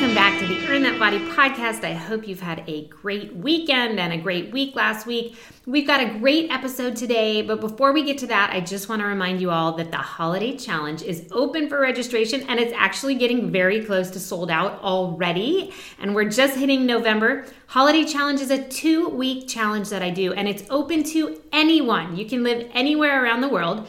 Welcome back to the Earn That Body podcast. I hope you've had a great weekend and a great week last week. We've got a great episode today, but before we get to that, I just want to remind you all that the holiday challenge is open for registration and it's actually getting very close to sold out already. And we're just hitting November. Holiday challenge is a two week challenge that I do, and it's open to anyone. You can live anywhere around the world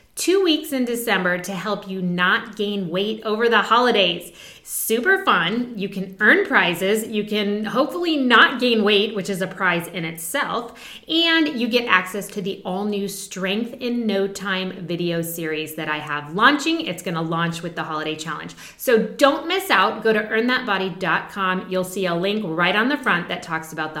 two weeks in December to help you not gain weight over the holidays. Super fun. You can earn prizes. You can hopefully not gain weight, which is a prize in itself. And you get access to the all new Strength in No Time video series that I have launching. It's going to launch with the holiday challenge. So don't miss out. Go to earnthatbody.com. You'll see a link right on the front that talks about the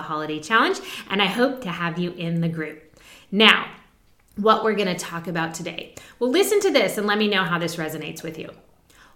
holiday challenge. And I hope to have you in the group. Now, what we're going to talk about today. Well, listen to this and let me know how this resonates with you.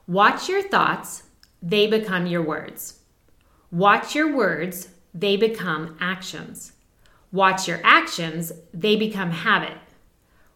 Watch your thoughts, they become your words. Watch your words, they become actions. Watch your actions, they become habit.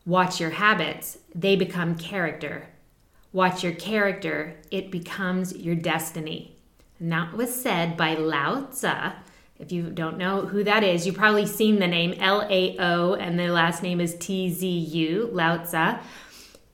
Watch your habits, they become character. Watch your character, it becomes your destiny. And that was said by Lao Tzu if you don't know who that is, you've probably seen the name L A O and the last name is T Z U, Lao Tzu.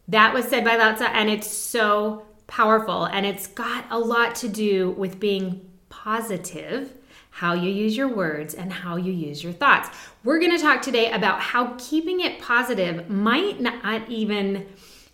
That was said by Lao Tzu, and it's so powerful. And it's got a lot to do with being positive, how you use your words, and how you use your thoughts. We're going to talk today about how keeping it positive might not even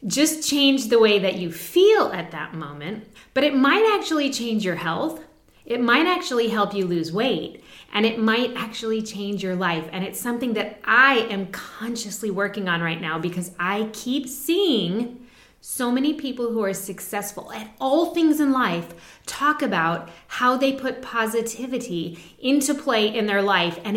just change the way that you feel at that moment, but it might actually change your health it might actually help you lose weight and it might actually change your life. And it's something that I am consciously working on right now because I keep seeing so many people who are successful at all things in life talk about how they put positivity into play in their life and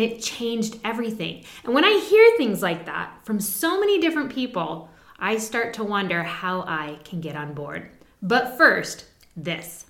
it changed everything. And when I hear things like that from so many different people, I start to wonder how I can get on board. But first, this.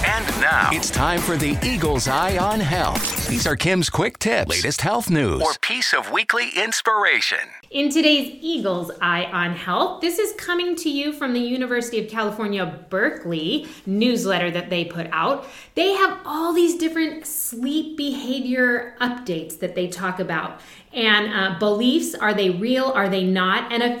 And now it's time for the Eagle's Eye on Health. These are Kim's quick tips, latest health news, or piece of weekly inspiration. In today's Eagle's Eye on Health, this is coming to you from the University of California, Berkeley newsletter that they put out. They have all these different sleep behavior updates that they talk about and uh, beliefs are they real are they not? And a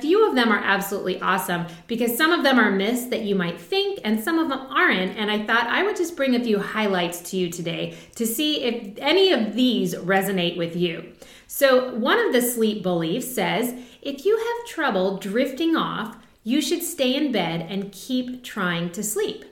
few of them are absolutely awesome because some of them are myths that you might think and some of them aren't. And i thought i would just bring a few highlights to you today to see if any of these resonate with you. So one of the sleep beliefs says if you have trouble drifting off you should stay in bed and keep trying to sleep.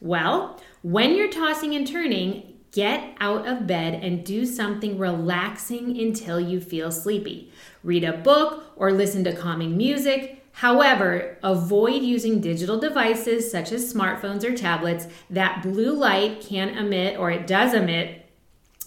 Well when you're tossing and turning Get out of bed and do something relaxing until you feel sleepy. Read a book or listen to calming music. However, avoid using digital devices such as smartphones or tablets that blue light can emit or it does emit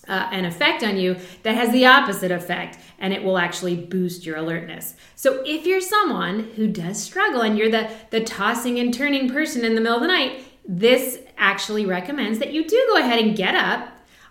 uh, an effect on you that has the opposite effect and it will actually boost your alertness. So if you're someone who does struggle and you're the, the tossing and turning person in the middle of the night, this actually recommends that you do go ahead and get up.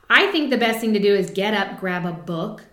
I think the best thing to do is get up, grab a book,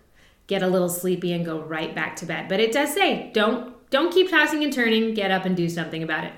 get a little sleepy and go right back to bed. But it does say, don't don't keep tossing and turning, get up and do something about it.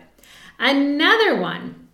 Another one,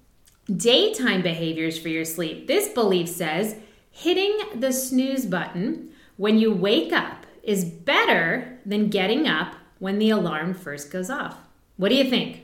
daytime behaviors for your sleep. This belief says hitting the snooze button when you wake up is better than getting up when the alarm first goes off. What do you think?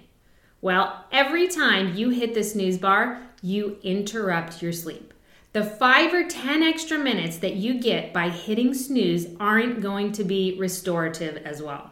Well, every time you hit the snooze bar, you interrupt your sleep. The five or 10 extra minutes that you get by hitting snooze aren't going to be restorative as well.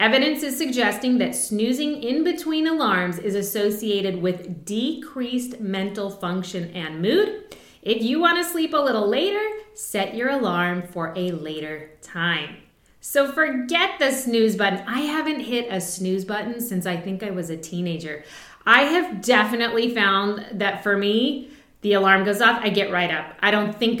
Evidence is suggesting that snoozing in between alarms is associated with decreased mental function and mood. If you want to sleep a little later, set your alarm for a later time. So forget the snooze button. I haven't hit a snooze button since I think I was a teenager. I have definitely found that for me, the alarm goes off, I get right up. I don't think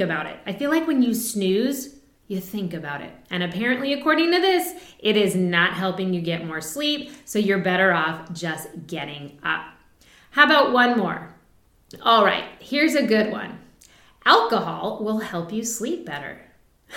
about it. I feel like when you snooze, you think about it. And apparently, according to this, it is not helping you get more sleep, so you're better off just getting up. How about one more? All right, here's a good one alcohol will help you sleep better.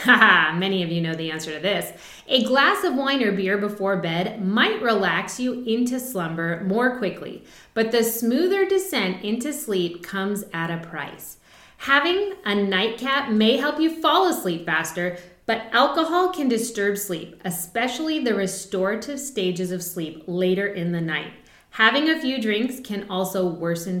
Haha, many of you know the answer to this. A glass of wine or beer before bed might relax you into slumber more quickly, but the smoother descent into sleep comes at a price. Having a nightcap may help you fall asleep faster, but alcohol can disturb sleep, especially the restorative stages of sleep later in the night. Having a few drinks can also worsen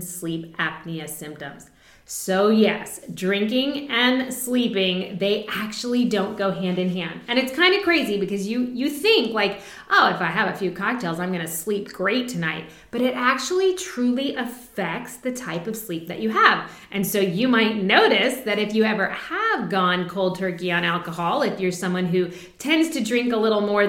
sleep apnea symptoms. So, yes, drinking and sleeping, they actually don't go hand in hand. And it's kind of crazy because you you think like, "Oh, if I have a few cocktails, I'm going to sleep great tonight." But it actually truly affects the type of sleep that you have. And so you might notice that if you ever have gone cold turkey on alcohol, if you're someone who tends to drink a little more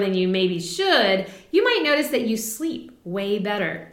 than you maybe should, you might notice that you sleep way better.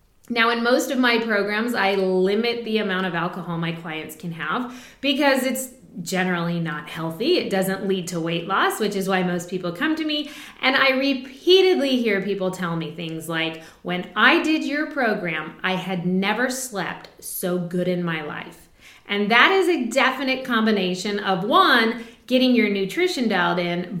Now, in most of my programs, I limit the amount of alcohol my clients can have because it's generally not healthy. It doesn't lead to weight loss, which is why most people come to me. And I repeatedly hear people tell me things like, when I did your program, I had never slept so good in my life. And that is a definite combination of one, getting your nutrition dialed in,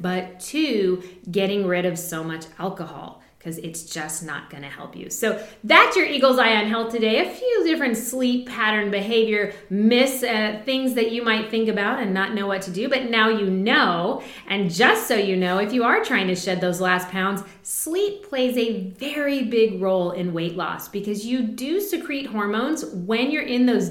but two, getting rid of so much alcohol because it's just not going to help you. So that's your Eagle's Eye on Health today. A few different sleep pattern behavior miss uh, things that you might think about and not know what to do, but now you know. And just so you know, if you are trying to shed those last pounds, sleep plays a very big role in weight loss because you do secrete hormones when you're in those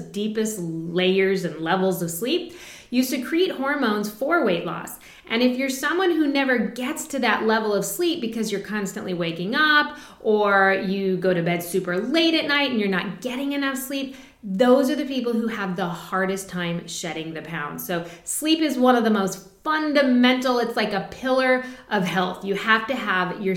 deepest layers and levels of sleep. You secrete hormones for weight loss. And if you're someone who never gets to that level of sleep because you're constantly waking up or you go to bed super late at night and you're not getting enough sleep, those are the people who have the hardest time shedding the pounds. So, sleep is one of the most fundamental, it's like a pillar of health. You have to have your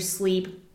sleep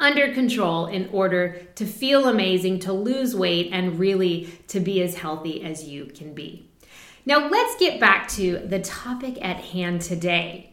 under control in order to feel amazing, to lose weight, and really to be as healthy as you can be. Now, let's get back to the topic at hand today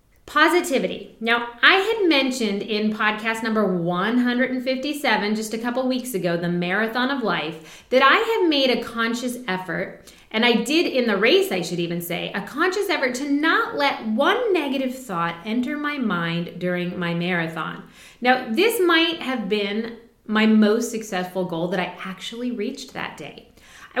positivity. Now, I had mentioned in podcast number 157 just a couple weeks ago, the Marathon of Life, that I have made a conscious effort, and I did in the race, I should even say, a conscious effort to not let one negative thought enter my mind during my marathon. Now, this might have been my most successful goal that I actually reached that day. I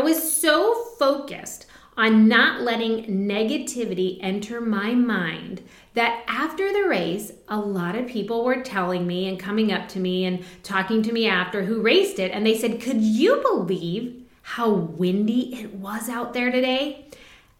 was so focused on not letting negativity enter my mind that after the race, a lot of people were telling me and coming up to me and talking to me after who raced it. And they said, Could you believe how windy it was out there today?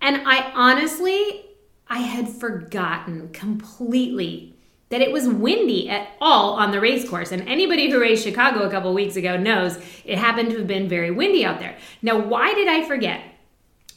And I honestly, I had forgotten completely that it was windy at all on the race course. And anybody who raced Chicago a couple weeks ago knows it happened to have been very windy out there. Now, why did I forget?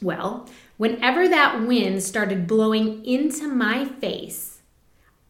Well, whenever that wind started blowing into my face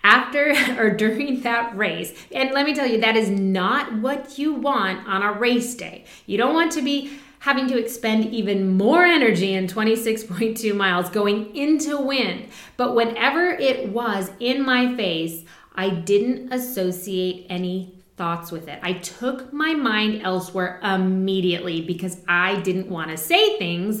after or during that race, and let me tell you, that is not what you want on a race day. You don't want to be having to expend even more energy in 26.2 miles going into wind. But whenever it was in my face, I didn't associate any thoughts with it. I took my mind elsewhere immediately because I didn't want to say things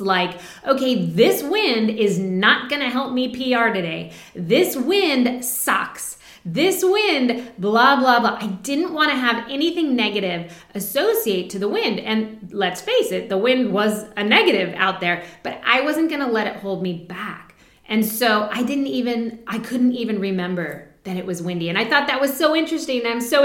like, okay, this wind is not going to help me PR today. This wind sucks. This wind, blah, blah, blah. I didn't want to have anything negative associate to the wind. And let's face it, the wind was a negative out there, but I wasn't going to let it hold me back. And so I didn't even, I couldn't even remember that it was windy. And I thought that was so interesting. I'm so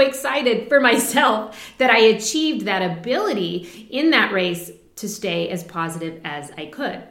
excited for myself that I achieved that ability in that race to stay as positive as I could.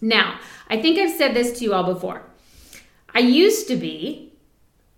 Now, I think I've said this to you all before. I used to be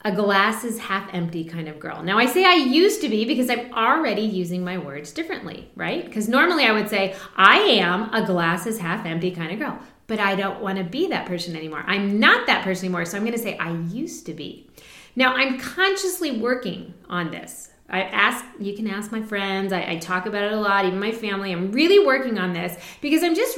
a glass is half empty kind of girl. Now, I say I used to be because I'm already using my words differently, right? Because normally I would say, I am a glass is half empty kind of girl but I don't want to be that person anymore. I'm not that person anymore. So I'm going to say I used to be. Now I'm consciously working on this I ask, you can ask my friends. I, I, talk about it a lot, even my family. I'm really working on this because I'm just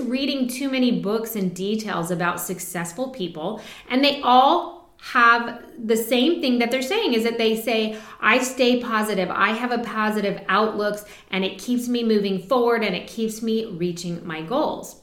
reading too many books and details about successful people, and they all have the same thing that they're saying is that they say, I stay positive, I have a positive outlook, and it keeps me moving forward and it keeps me reaching my goals.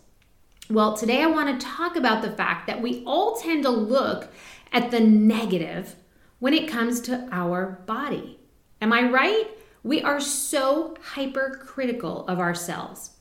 Well, today I want to talk about the fact that we all tend to look at the negative when it comes to our body. Am I right? We are so hypercritical of ourselves.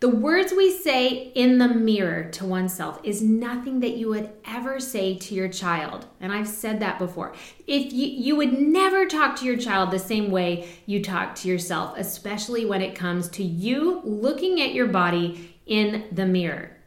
The words we say in the mirror to oneself is nothing that you would ever say to your child. And I've said that before. If you you would never talk to your child the same way you talk to yourself, especially when it comes to you looking at your body in the mirror.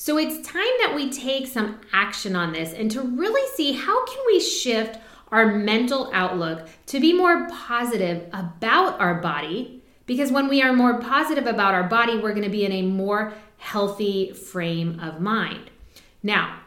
So it's time that we take some action on this and to really see how can we shift our mental outlook to be more positive about our body because when we are more positive about our body, we're going to be in a more healthy frame of mind. Now,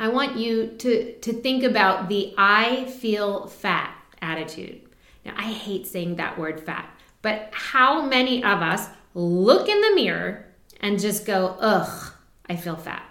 I want you to, to think about the I feel fat attitude. Now, I hate saying that word fat, but how many of us look in the mirror and just go, ugh, I feel fat?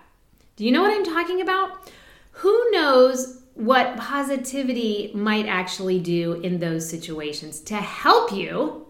Do you know what I'm talking about? Who knows what positivity might actually do in those situations to help you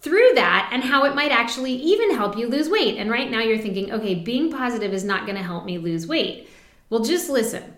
through that and how it might actually even help you lose weight. And right now you're thinking, okay, being positive is not going to help me lose weight. Well, just listen.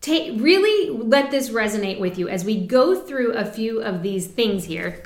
Take really let this resonate with you as we go through a few of these things here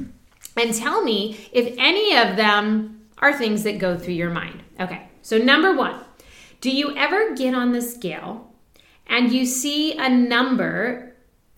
and tell me if any of them are things that go through your mind. Okay. So number 1, do you ever get on the scale and you see a number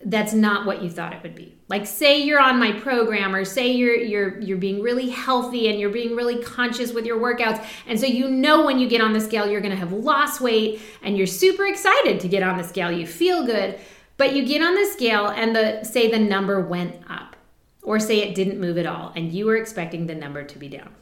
that's not what you thought it would be. Like say you're on my program or say you're you're you're being really healthy and you're being really conscious with your workouts and so you know when you get on the scale you're going to have lost weight and you're super excited to get on the scale. You feel good, but you get on the scale and the say the number went up or say it didn't move at all and you were expecting the number to be down.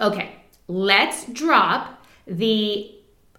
Okay, let's drop the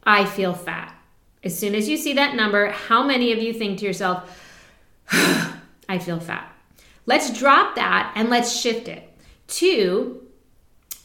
I feel fat as soon as you see that number, how many of you think to yourself, I feel fat? Let's drop that and let's shift it to,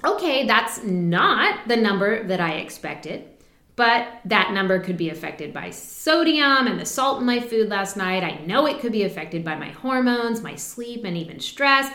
okay, that's not the number that I expected, but that number could be affected by sodium and the salt in my food last night. I know it could be affected by my hormones, my sleep, and even stress.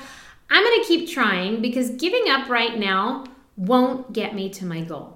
I'm gonna keep trying because giving up right now won't get me to my goal.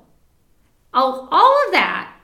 All, all of that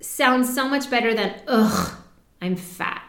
sounds so much better than, ugh, I'm fat.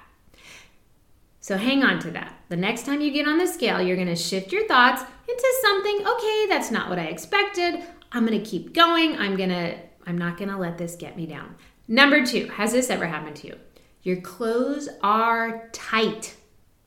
So hang on to that. The next time you get on the scale, you're to shift your thoughts into something, okay, that's not what I expected. I'm to keep going. I'm to I'm not to let this get me down. Number 2, has this ever happened to you? Your clothes are tight,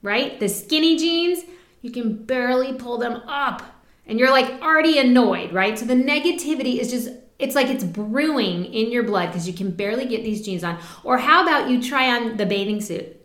right? The skinny jeans, you can barely pull them up and you're like already annoyed, right? So the negativity is just it's like it's brewing in your blood because you can barely get these jeans on. Or how about you try on the bathing suit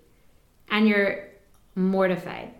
and you're mortified?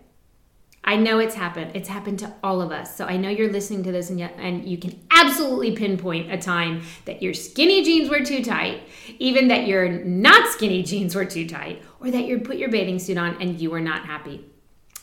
I know it's happened. It's happened to all of us. So I know you're listening to this and, yet, and you can absolutely pinpoint a time that your skinny jeans were too tight, even that your not skinny jeans were too tight, or that you put your bathing suit on and you were not happy.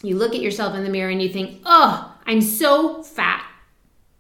You look at yourself in the mirror and you think, oh, I'm so fat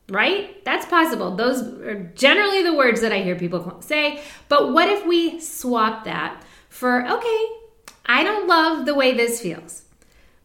right? That's possible. Those are generally the words that I hear people say. But what if we swap that for, okay, I don't love the way this feels.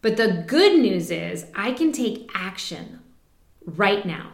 But the good news is I can take action right now.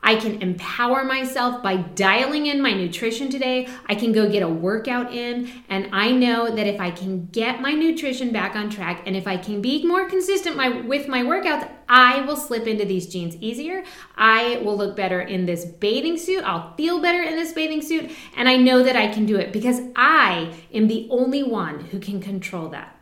I can empower myself by dialing in my nutrition today. I can go get a workout in, and I know that if I can get my nutrition back on track and if I can be more consistent my, with my workouts, I will slip into these jeans easier. I will look better in this bathing suit. I'll feel better in this bathing suit, and I know that I can do it because I am the only one who can control that.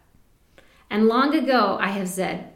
And long ago, I have said,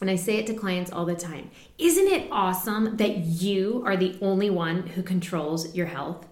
and I say it to clients all the time Isn't it awesome that you are the only one who controls your health?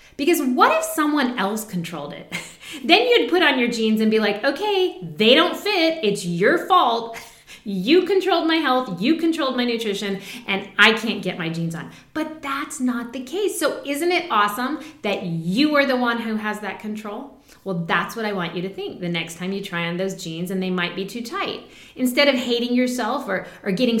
Because what if someone else controlled it? then you'd put on your jeans and be like, okay, they don't fit. It's your fault. You controlled my health, you controlled my nutrition, and I can't get my jeans on. But that's not the case. So, isn't it awesome that you are the one who has that control? Well, that's what I want you to think the next time you try on those jeans and they might be too tight. Instead of hating yourself or, or getting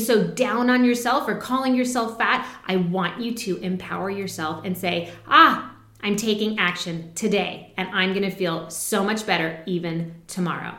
so down on yourself or calling yourself fat, I want you to empower yourself and say, ah, I'm taking action today and I'm gonna feel so much better even tomorrow.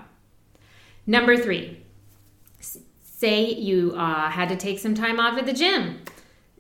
Number three, say you uh, had to take some time off at the gym.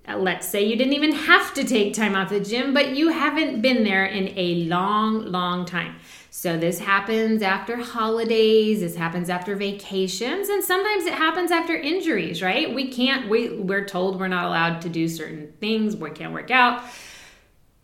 Uh, let's say you didn't even have to take time off the gym, but you haven't been there in a long, long time. So this happens after holidays, this happens after vacations, and sometimes it happens after injuries, right? We can't we we're told we're not allowed to do certain things, we can't work out.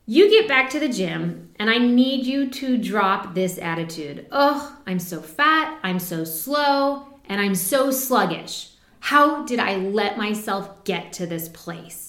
You get back to the gym, and I need you to drop this attitude. Oh, I'm so fat, I'm so slow, and I'm so sluggish. How did I let myself get to this place?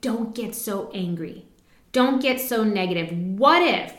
Don't get so angry. Don't get so negative. What if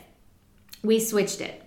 we switched it?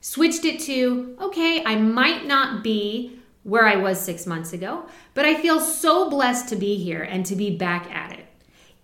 Switched it to, okay, I might not be where I was six months ago, but I feel so blessed to be here and to be back at it.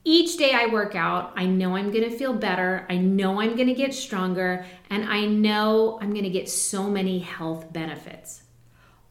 Each day I work out, I know I'm gonna feel better, I know I'm gonna get stronger, and I know I'm gonna get so many health benefits.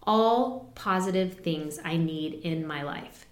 All positive things I need in my life.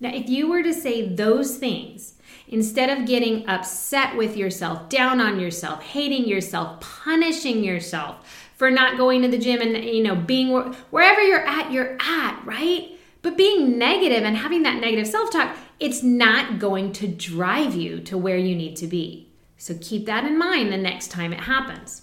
Now, if you were to say those things, instead of getting upset with yourself, down on yourself, hating yourself, punishing yourself for not going to the gym and, you know, being wherever you're at, you're at, right? But being negative and having that negative self talk, it's not going to drive you to where you need to be. So keep that in mind the next time it happens.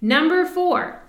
Number four,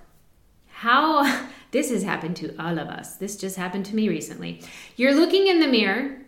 how this has happened to all of us. This just happened to me recently. You're looking in the mirror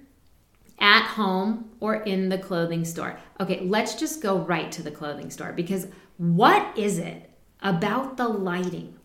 at home or in the clothing store. Okay, let's just go right to the clothing store because what is it about the lighting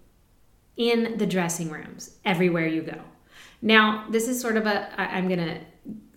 in the dressing rooms everywhere you go? Now, this is sort of a, I'm to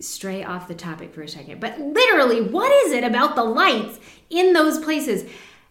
stray off the topic for a second, but literally, what is it about the lights in those places?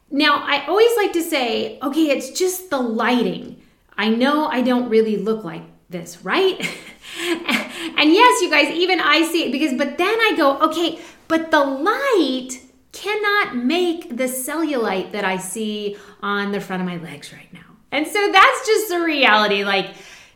Now, I always like to say, okay, it's just the lighting. I know I don't really look like this, right? and yes, you guys, even I see it because, but then I go, okay, but the light cannot make the cellulite that I see on the front of my legs right now. And so that's just the reality. Like,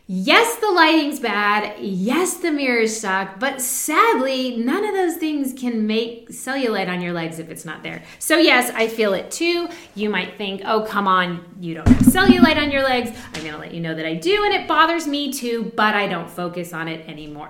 Yes, the lighting's bad. Yes, the mirrors suck. But sadly, none of those things can make cellulite on your legs if it's not there. So, yes, I feel it too. You might think, oh, come on, you don't have cellulite on your legs. I'm going to let you know that I do, and it bothers me too, but I don't focus on it anymore.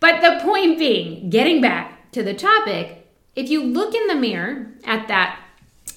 But the point being, getting back to the topic, if you look in the mirror at that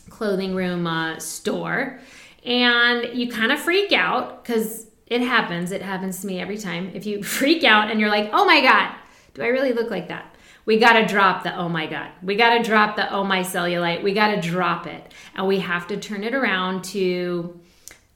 clothing room uh, store and you kind of freak out because it happens. It happens to me every time. If you freak out and you're like, oh my God, do I really look like that? We got to drop the oh my God. We got to drop the oh my cellulite. We got to drop it. And we have to turn it around to,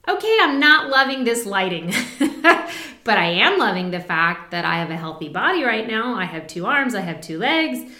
okay, I'm not loving this lighting, but I am loving the fact that I have a healthy body right now. I have two arms, I have two legs.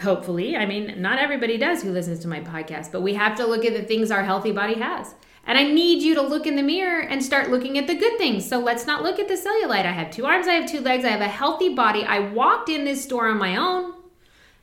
Hopefully, I mean, not everybody does who listens to my podcast, but we have to look at the things our healthy body has. And I need you to look in the mirror and start looking at the good things. So let's not look at the cellulite. I have two arms, I have two legs, I have a healthy body. I walked in this store on my own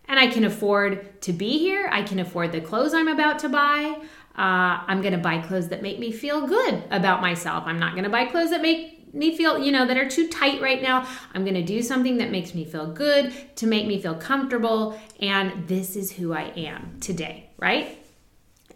and I can afford to be here. I can afford the clothes I'm about to buy. Uh, I'm going to buy clothes that make me feel good about myself. I'm not going to buy clothes that make me feel, you know, that are too tight right now. I'm going to do something that makes me feel good, to make me feel comfortable. And this is who I am today, right?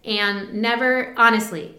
And never, honestly,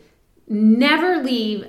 never leave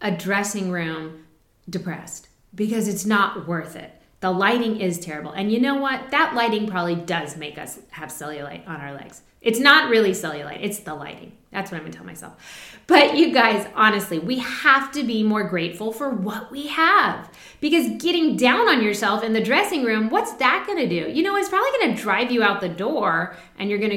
a dressing room depressed because it's not worth it. The lighting is terrible. And you know what? That lighting probably does make us have cellulite on our legs. It's not really cellulite, it's the lighting. That's what I'm gonna tell myself. But you guys, honestly, we have to be more grateful for what we have. Because getting down on yourself in the dressing room, what's that gonna do? You know, it's probably gonna drive you out the door and you're gonna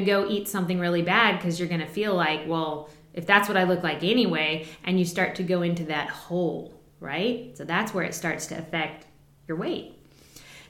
go eat something really bad because you're gonna feel like, well, if that's what I look like anyway, and you start to go into that hole, right? So that's where it starts to affect your weight.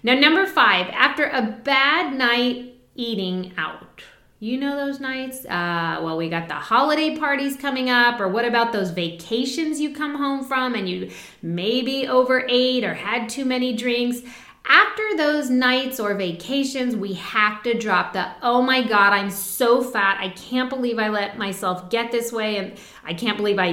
Now, number five, after a bad night eating out, you know those nights? Uh, well, we got the holiday parties coming up, or what about those vacations you come home from and you maybe overate or had too many drinks? After those nights or vacations, we have to drop the, oh my God, I'm so fat. I can't believe I let myself get this way. And I can't believe I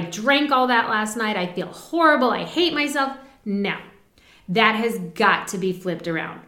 drank all that last night. I feel horrible. I hate myself. No, that has got to be flipped around.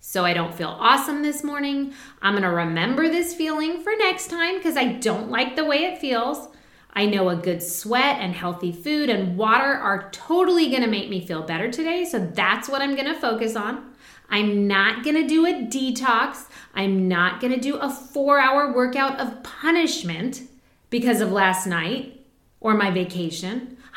So I don't feel awesome this morning. I'm going to remember this feeling for next time because I don't like the way it feels. I know a good sweat and healthy food and water are totally gonna make me feel better today. So that's what I'm gonna focus on. I'm not gonna do a detox. I'm not gonna do a four hour workout of punishment because of last night or my vacation.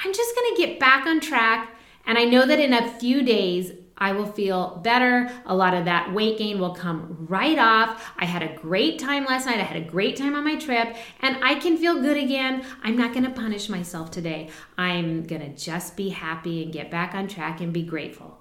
I'm just gonna get back on track. And I know that in a few days, I will feel better. A lot of that weight gain will come right off. I had a great time last night. I had a great time on my trip, and I can feel good again. I'm not going to punish myself today. I'm going to just be happy and get back on track and be grateful.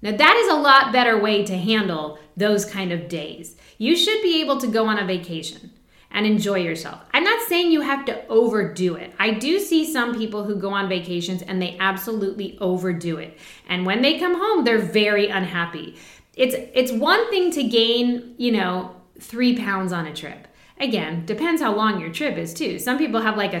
Now, that is a lot better way to handle those kind of days. You should be able to go on a vacation and enjoy yourself. I'm not saying you have to overdo it. I do see some people who go on vacations and they absolutely overdo it. And when they come home, they're very unhappy. It's it's one thing to gain, you know, 3 pounds on a trip. Again, depends how long your trip is too. Some people have like a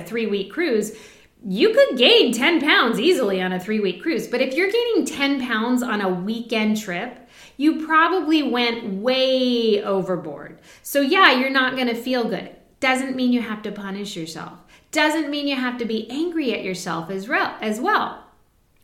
3-week cruise. You could gain 10 pounds easily on a 3-week cruise, but if you're gaining 10 pounds on a weekend trip, you probably went way overboard. So, yeah, you're not going to feel good. Doesn't mean you have to punish yourself. Doesn't mean you have to be angry at yourself as, as well.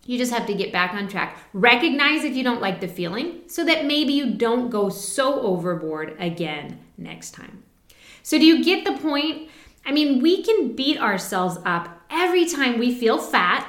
You just have to get back on track. Recognize if you don't like the feeling so that maybe you don't go so overboard again next time. So, do you get the point? I mean, we can beat ourselves up every time we feel fat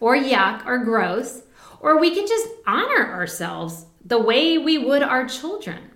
or yuck or gross, or we can just honor ourselves the way we would our children.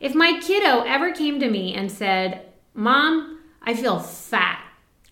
If my kiddo ever came to me and said, Mom, I feel fat,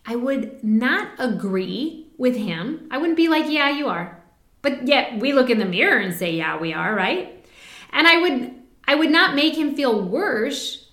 I would not agree with him. I wouldn't be like, Yeah, you are. But yet we look in the mirror and say, Yeah, we are, right? And I would I would not make him feel worse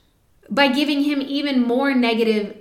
by giving him even more negative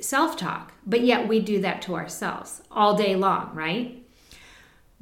self-talk. But yet we do that to ourselves all day long, right?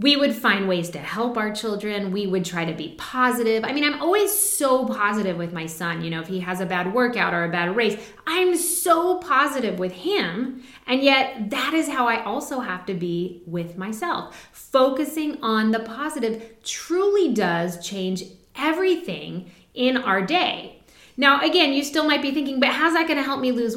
We would find ways to help our children. We would try to be positive. I mean, I'm always so positive with my son. You know, if he has a bad workout or a bad race, I'm so positive with him. And yet, that is how I also have to be with myself. Focusing on the positive truly does change everything in our day. Now, again, you still might be thinking, but how's that going to help me lose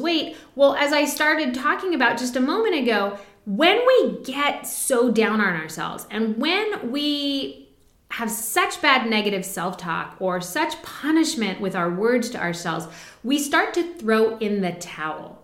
weight? Well, as I started talking about just a moment ago, when we get so down on ourselves and when we have such bad negative self talk or such punishment with our words to ourselves, we start to throw in the towel.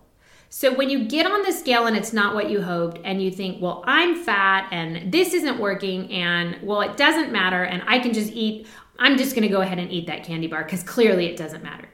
So when you get on the scale and it's not what you hoped, and you think, well, I'm fat and this isn't working, and well, it doesn't matter, and I can just eat, I'm just gonna go ahead and eat that candy bar because clearly it doesn't matter.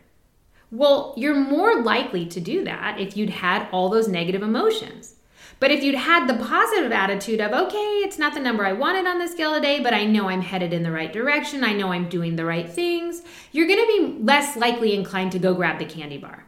Well, you're more likely to do that if you'd had all those negative emotions. But if you'd had the positive attitude of, okay, it's not the number I wanted on the scale today, but I know I'm headed in the right direction, I know I'm doing the right things, you're gonna be less likely inclined to go grab the candy bar.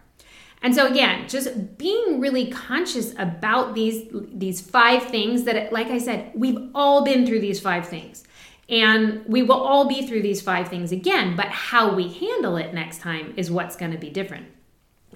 And so again, just being really conscious about these these five things that like I said, we've all been through these five things. And we will all be through these five things again, but how we handle it next time is what's going to be different.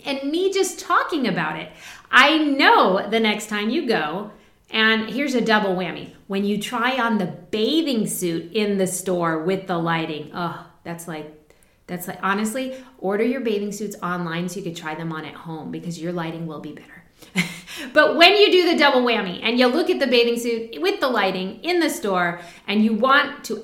And me just talking about it, I know the next time you go, and here's a double whammy. When you try on the bathing suit in the store with the lighting, oh, that's like, that's like, honestly, order your bathing suits online so you could try them on at home because your lighting will be better. but when you do the double whammy and you look at the bathing suit with the lighting in the store and you want to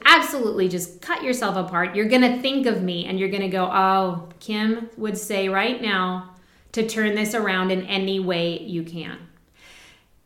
absolutely just cut yourself apart, you're going to think of me and you're going to go, oh, Kim would say right now to turn this around in any way you can.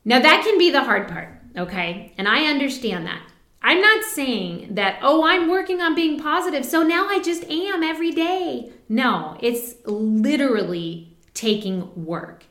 Now, that can be the hard part, okay? And I understand that. I'm not saying that, oh, I'm working on being positive, so now I just am every day. No, it's literally taking work.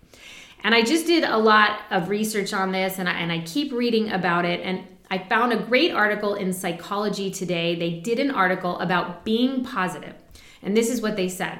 And I just did a lot of research on this and I, and I keep reading about it. And I found a great article in Psychology Today. They did an article about being positive. And this is what they said.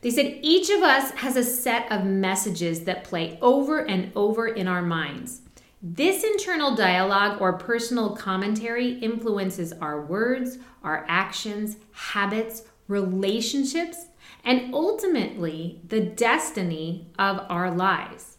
They said each of us has a set of messages that play over and over in our minds. This internal dialogue or personal commentary influences our words, our actions, habits, relationships, and ultimately the destiny of our lives.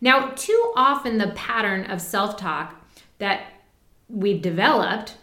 Now, too often the pattern of self talk that we've developed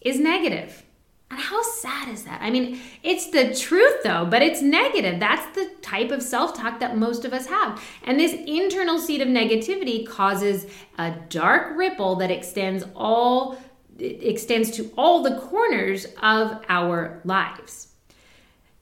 is negative. And how sad is that? I mean, it's the truth though, but it's negative. That's the type of self talk that most of us have. And this internal seed of negativity causes a dark ripple that extends all extends to all the corners of our lives.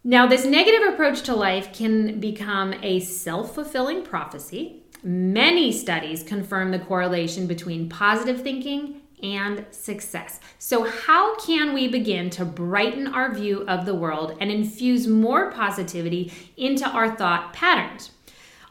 Now, this negative approach to life can become a self fulfilling prophecy. Many studies confirm the correlation between positive thinking and success. So, how can we begin to brighten our view of the world and infuse more positivity into our thought patterns?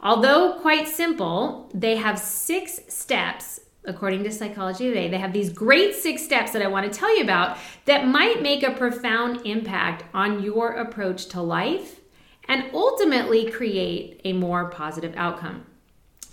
Although quite simple, they have six steps. According to Psychology Today, they have these great six steps that I want to tell you about that might make a profound impact on your approach to life and ultimately create a more positive outcome.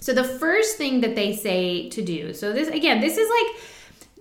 So, the first thing that they say to do, so this again, this is like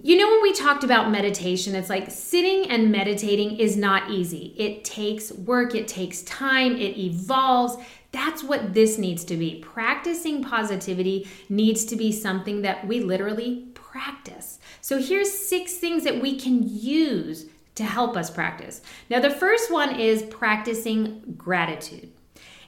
you know, when we talked about meditation, it's like sitting and meditating is not easy. It takes work, it takes time, it evolves. That's what this needs to be. Practicing positivity needs to be something that we literally practice. So, here's six things that we can use to help us practice. Now, the first one is practicing gratitude.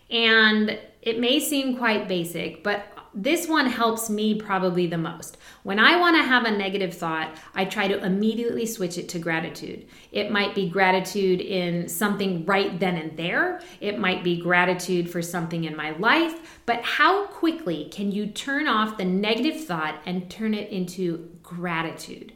And it may seem quite basic, but this one helps me probably the most. When I want to have a negative thought, I try to immediately switch it to gratitude. It might be gratitude in something right then and there, it might be gratitude for something in my life, but how quickly can you turn off the negative thought and turn it into gratitude?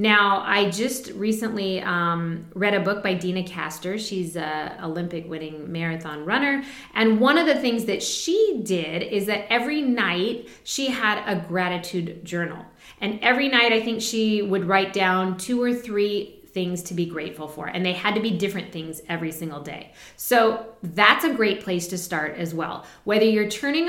Now, I just recently um, read a book by Deena Kastor. She's a Olympic winning marathon runner, and one of the things that she did is that every night she had a gratitude journal, and every night I think she would write down two or three things to be grateful for and they had to be different things every single day. So that's a great place to start as well. Whether you're turning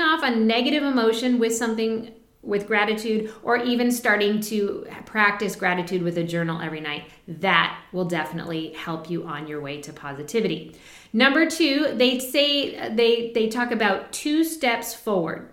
off a negative emotion with something with gratitude or even starting to practice gratitude with a journal every night, that will definitely help you on your way to positivity. Number 2, they say they they talk about two steps forward.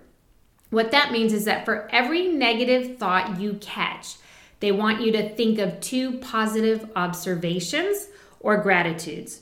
What that means is that for every negative thought you catch, they want you to think of two positive observations or gratitudes.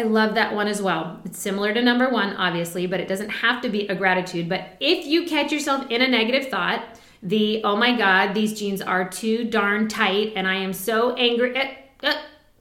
I love that one as well. It's similar to number one, obviously, but it doesn't have to be a gratitude. But if you catch yourself in a negative thought, the oh my God, these jeans are too darn tight and I am so angry, uh,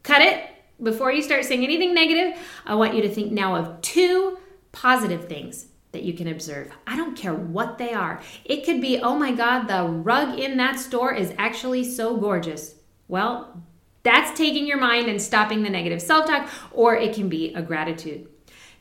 cut it. Before you start saying anything negative, I want you to think now of two positive things that you can observe. I don't care what they are. It could be, oh my God, the rug in that store is actually so gorgeous. Well, that's taking your mind and stopping the negative self talk, or it can be a gratitude.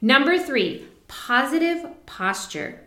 Number three, positive posture.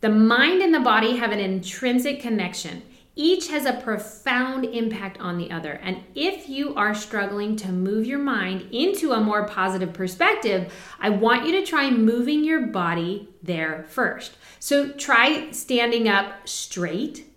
The mind and the body have an intrinsic connection. Each has a profound impact on the other. And if you are struggling to move your mind into a more positive perspective, I want you to try moving your body there first. So try standing up straight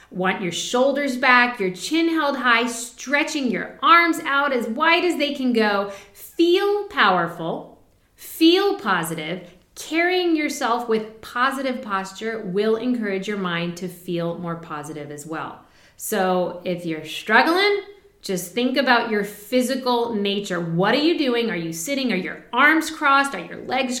Want your shoulders back, your chin held high, stretching your arms out as wide as they can go. Feel powerful, feel positive. Carrying yourself with positive posture will encourage your mind to feel more positive as well. So if you're struggling, just think about your physical nature. What are you doing? Are you sitting? Are your arms crossed? Are your legs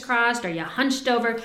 crossed? Are you hunched over?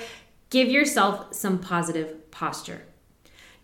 Give yourself some positive posture.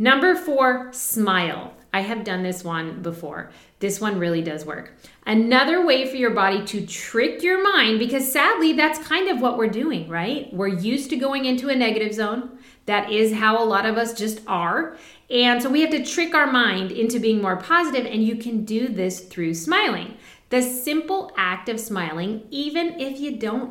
Number four, smile. I have done this one before. This one really does work. Another way for your body to trick your mind, because sadly, that's kind of what we're doing, right? We're used to going into a negative zone. That is how a lot of us just are. And so we have to trick our mind into being more positive, and you can do this through smiling. The simple act of smiling, even if you don't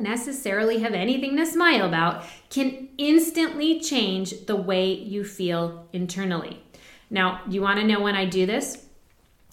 necessarily have anything to smile about, can instantly change the way you feel internally. Now, you want to know when I do this?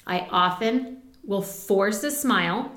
I often will force a smile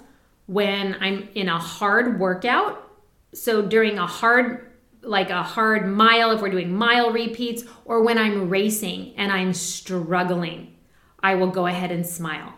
when I'm in a hard workout. So during a hard like a hard mile, if we're doing mile repeats, or when I'm racing and I'm struggling, I will go ahead and smile.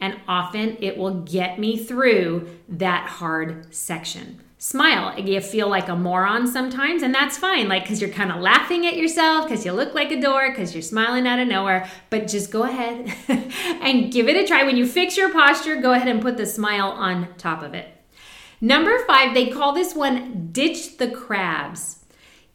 And often it will get me through that hard section. Smile. You feel like a moron sometimes, and that's fine, like, because you're kind of laughing at yourself, because you look like a door, because you're smiling out of nowhere. But just go ahead and give it a try. When you fix your posture, go ahead and put the smile on top of it. Number five, they call this one ditch the crabs.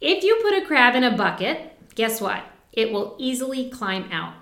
If you put a crab in a bucket, guess what? It will easily climb out.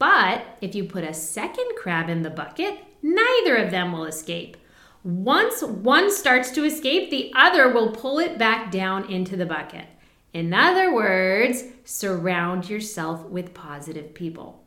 But if you put a second crab in the bucket, neither of them will escape. Once one starts to escape, the other will pull it back down into the bucket. In other words, surround yourself with positive people.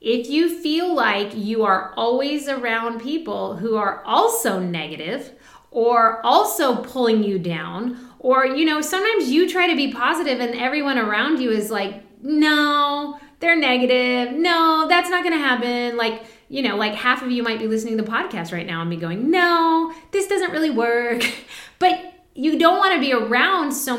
If you feel like you are always around people who are also negative, or also pulling you down or you know sometimes you try to be positive and everyone around you is like no they're negative no that's not going to happen like you know like half of you might be listening to the podcast right now and be going no this doesn't really work but you don't want to be around so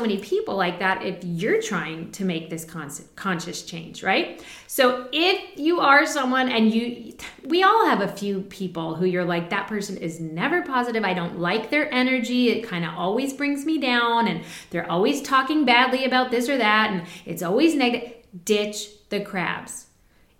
many people like that if you're trying to make this con- conscious change, right? So if you are someone and you, we all have a few people who you're like, that person is never positive. I don't like their energy. It kind of always brings me down and they're always talking badly about this or that and it's always negative. Ditch the crabs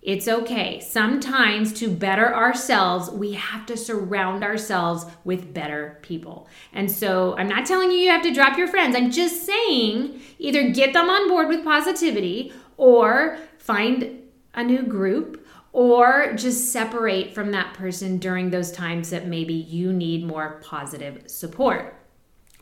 it's okay. Sometimes to better ourselves, we have to surround ourselves with better people. And so I'm not telling you you have to drop your friends. I'm just saying either get them on board with positivity or find a new group or just separate from that person during those times that maybe you need more positive support.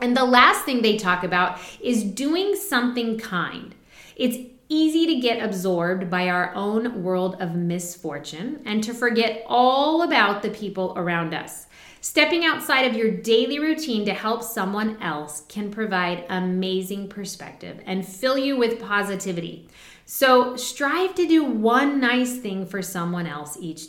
And the last thing they talk about is doing something kind. It's easy to get absorbed by our own world of misfortune and to forget all about the people around us. Stepping outside of your daily routine to help someone else can provide amazing perspective and fill you with positivity. So, strive to do one nice thing for someone else each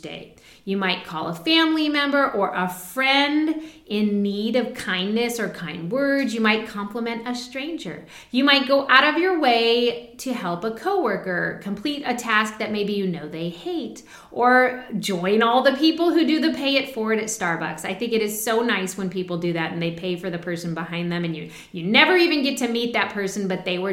day. You might call a family member or a friend in need of kindness or kind words. You might compliment a stranger. You might go out of your way to help a coworker complete a task that maybe you know they hate or join all the people who do the pay it forward at Starbucks. I think it is so nice when people do that and they pay for the person behind them and you you never even get to meet that person but they were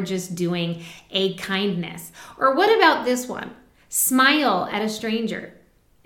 just doing a kindness. Or what about this one? Smile at a stranger.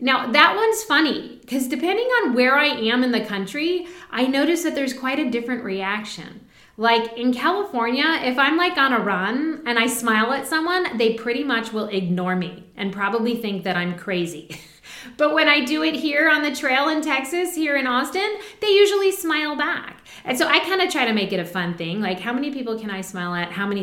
Now, that one's funny because depending on where I am in the country, I notice that there's quite a different reaction. Like in California, if I'm like on a run and I smile at someone, they pretty much will ignore me and probably think that I'm crazy. But when I do it here on the trail in Texas, here in Austin, they usually smile back. And so I kind of try to make it a fun thing. Like, how many people can I smile at? How many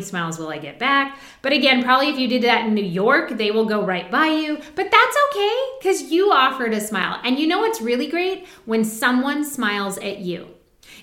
smiles will I get back? But again, probably if you did that in New York, they will go right by you. But that's okay because you offered a smile. And you know what's really great? When someone smiles at you,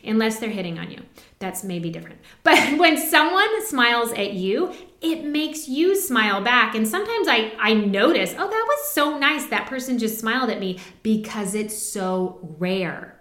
unless they're hitting on you. That's maybe different. But when someone smiles at you, it makes you smile back. And sometimes I, I notice, oh, that was so nice. That person just smiled at me because it's so rare.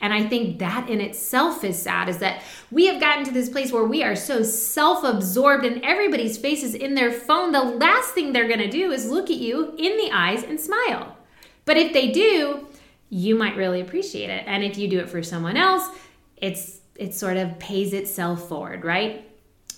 And I think that in itself is sad is that we have gotten to this place where we are so self absorbed and everybody's face is in their phone. The last thing they're to do is look at you in the eyes and smile. But if they do, you might really appreciate it. And if you do it for someone else, it's it sort of pays itself forward, right?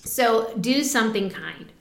So do something kind.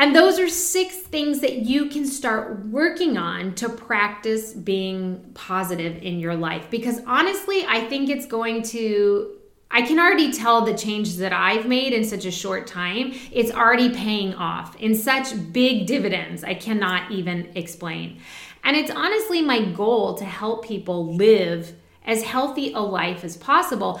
And those are six things that you can start working on to practice being positive in your life. Because honestly, I think it's going to, I can already tell the changes that I've made in such a short time. It's already paying off in such big dividends, I cannot even explain. And it's honestly my goal to help people live as healthy a life as possible.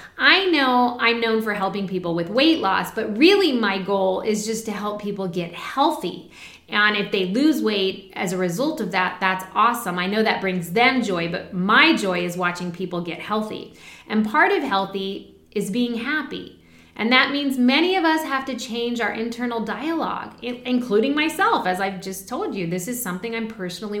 I know I'm known for helping people with weight loss, but really my goal is just to help people get healthy. And if they lose weight as a result of that, that's awesome. I know that brings them joy, but my joy is watching people get healthy. And part of healthy is being happy. And that means many of us have to change our internal dialogue, including myself. As I've just told you, this is something I'm personally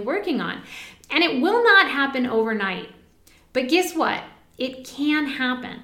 working on. And it will not happen overnight. But guess what? It can happen.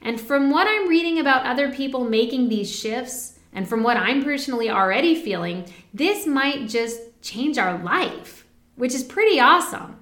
And from what I'm reading about other people making these shifts, and from what I'm personally already feeling, this might just change our life, which is pretty awesome.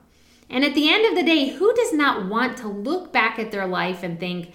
And at the end of the day, who does not want to look back at their life and think,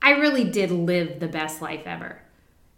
I really did live the best life ever?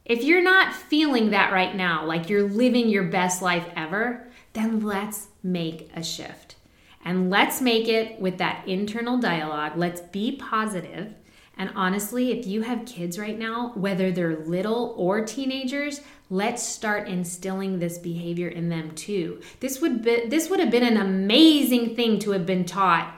If you're not feeling that right now, like you're living your best life ever, then let's make a shift. And let's make it with that internal dialogue. Let's be positive. And honestly, if you have kids right now, whether they're little or teenagers, let's start instilling this behavior in them too. This would be, this would have been an amazing thing to have been taught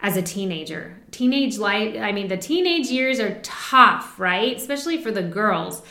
as a teenager. Teenage life, I mean, the teenage years are tough, right? Especially for the girls.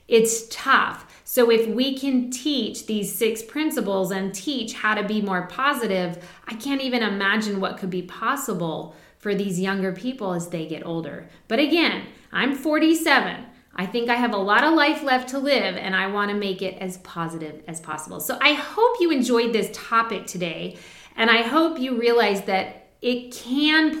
It's tough. So, if we can teach these six principles and teach how to be more positive, I can't even imagine what could be possible for these younger people as they get older. But again, I'm 47. I think I have a lot of life left to live and I want to make it as positive as possible. So, I hope you enjoyed this topic today and I hope you realize that it can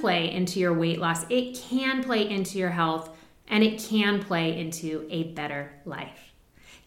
play into your weight loss, it can play into your health, and it can play into a better life.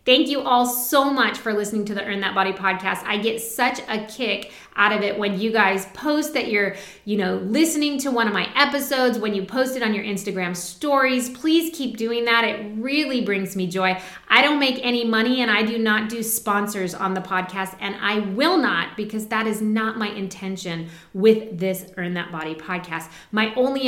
Thank you all so much for listening to the Earn That Body podcast. I get such a kick out of it when you guys post that you're, you know, listening to one of my episodes, when you post it on your Instagram stories. Please keep doing that. It really brings me joy. I don't make any money and I do not do sponsors on the podcast, and I will not because that is not my intention with this Earn That Body podcast. My only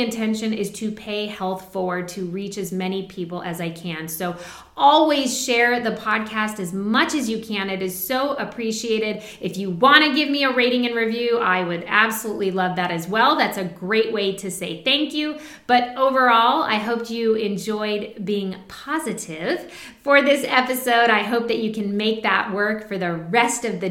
intention is to pay health forward to reach as many people as I can. So always share the podcast as much as you can. It is so appreciated. If you want to give me a rating and review, I would absolutely love that as well. That's a great way to say thank you. But overall, I hope you enjoyed being positive for this episode. I hope that you can make that work for the rest of the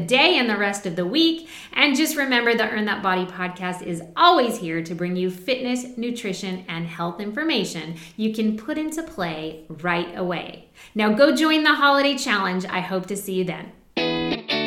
day and the rest of the week. And just remember the Earn That Body podcast is always here to bring you fitness, nutrition, and health information you can put into play right away. Now go join the holiday challenge. I hope to see you then.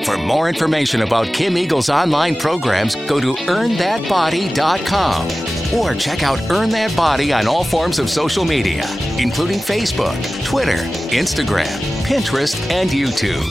For more information about Kim Eagle's online programs, go to earnthatbody.com or check out Earn That Body on all forms of social media, including Facebook, Twitter, Instagram, Pinterest, and YouTube.